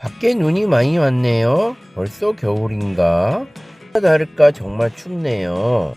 밖에 눈이 많이 왔네요. 벌써 겨울인가? 다를까 정말 춥네요.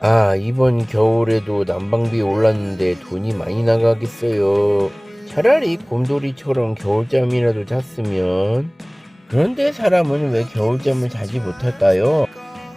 아, 이번 겨울에도 난방비 올랐는데 돈이 많이 나가겠어요. 차라리 곰돌이처럼 겨울잠이라도 잤으면. 그런데 사람은 왜 겨울잠을 자지 못할까요?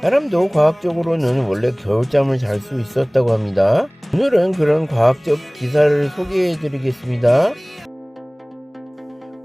사람도 과학적으로는 원래 겨울잠을 잘 수 있었다고 합니다. 오늘은 그런 과학적 기사를 소개해 드리겠습니다.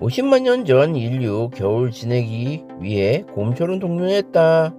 50만 년 전 인류 겨울 지내기 위해 곰처럼 동면했다.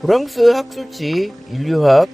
프랑스 학술지 인류학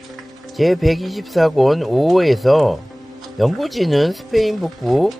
제124권 5호에서 연구진은 스페인 북부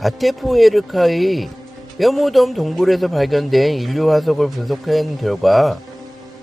바테포에르카의 뼈무덤 동굴에서 발견된 인류 화석을 분석한 결과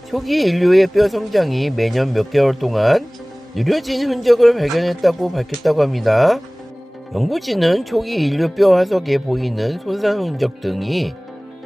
초기 인류의 뼈 성장이 매년 몇 개월 동안 느려진 흔적을 발견했다고 밝혔다고 합니다. 연구진은 초기 인류 뼈 화석에 보이는 손상 흔적 등이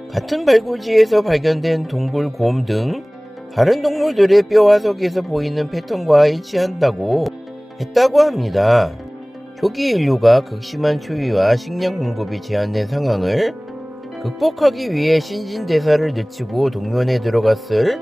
같은 발굴지에서 발견된 동굴 곰 등 다른 동물들의 뼈 화석에서 보이는 패턴과 일치한다고 했다고 합니다. 초기 인류가 극심한 추위와 식량 공급이 제한된 상황을 극복하기 위해 신진대사를 늦추고 동면에 들어갔을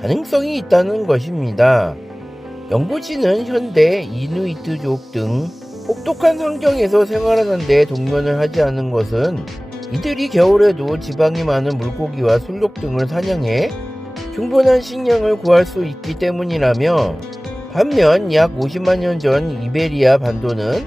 가능성이 있다는 것입니다. 연구진은 현대 이누이트족 등 혹독한 환경에서 생활하는데 동면을 하지 않은 것은 이들이 겨울에도 지방이 많은 물고기와 술록 등을 사냥해 충분한 식량을 구할 수 있기 때문이라며 반면 약 50만 년 전 이베리아 반도는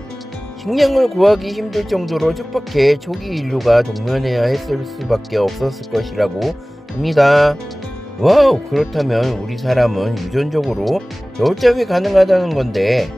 식량을 구하기 힘들 정도로 척박해 초기 인류가 동면해야 했을 수밖에 없었을 것이라고 합니다. 와우, 그렇다면 우리 사람은 유전적으로 겨울잠이 가능하다는 건데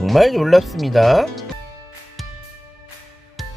정말 놀랍습니다.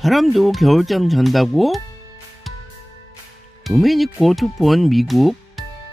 사람도 겨울잠 잔다고? 도메니코 투폰 미국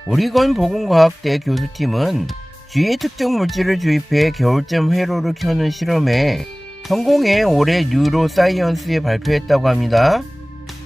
오리건 보건과학대 교수팀은 쥐의 특정 물질을 주입해 겨울잠 회로를 켜는 실험에 성공해 올해 뉴로사이언스에 발표했다고 합니다.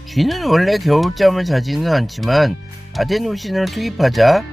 쥐는 원래 겨울잠을 자지는 않지만 아데노신을 투입하자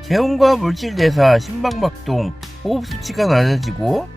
체온과 물질 대사, 심박박동, 호흡 수치가 낮아지고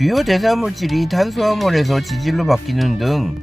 주요 대사 물질이 탄수화물에서 지질로 바뀌는 등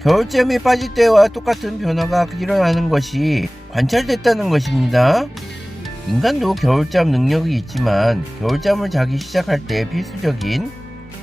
겨울잠에 빠질 때와 똑같은 변화가 일어나는 것이 관찰됐다는 것입니다. 인간도 겨울잠 능력이 있지만 겨울잠을 자기 시작할 때 필수적인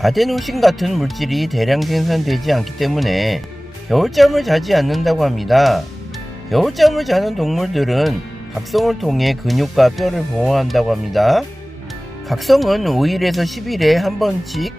아데노신 같은 물질이 대량 생산되지 않기 때문에 겨울잠을 자지 않는다고 합니다. 겨울잠을 자는 동물들은 각성을 통해 근육과 뼈를 보호한다고 합니다. 각성은 5일에서 10일에 한 번씩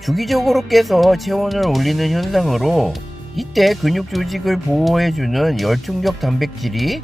주기적으로 깨서 체온을 올리는 현상으로 이때 근육 조직을 보호해주는 열충격 단백질이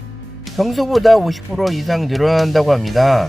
평소보다 50% 이상 늘어난다고 합니다.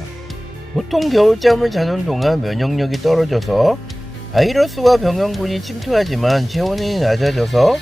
보통 겨울잠을 자는 동안 면역력이 떨어져서 바이러스와 병원군이 침투하지만 체온이 낮아져서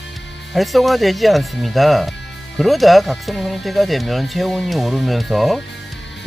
활성화되지 않습니다. 그러다 각성 상태가 되면 체온이 오르면서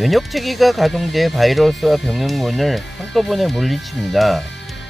면역체계가 가동돼 바이러스와 병원군을 한꺼번에 물리칩니다.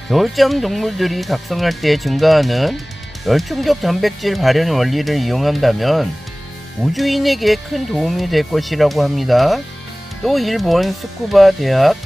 겨울잠 동물들이 각성할 때 증가하는 열충격 단백질 발현 원리를 이용한다면 우주인에게 큰 도움이 될 것이라고 합니다. 또 일본 스쿠바 대학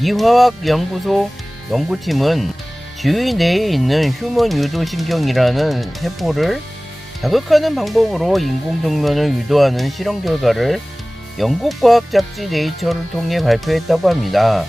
이화학 연구소 연구팀은 지의 내에 있는 휴먼 유도신경이라는 세포를 자극하는 방법으로 인공 동면을 유도하는 실험 결과를 영국 과학 잡지 네이처를 통해 발표했다고 합니다.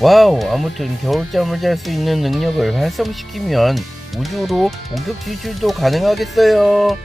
와우, 아무튼 겨울잠을 잘 수 있는 능력을 활성시키면 우주로 본격 진출도 가능하겠어요.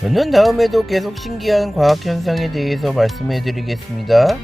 저는 다음에도 계속 신기한 과학 현상에 대해서 말씀해 드리겠습니다.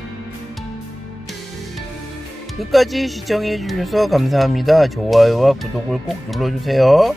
끝까지 시청해 주셔서 감사합니다. 좋아요와 구독을 꼭 눌러주세요.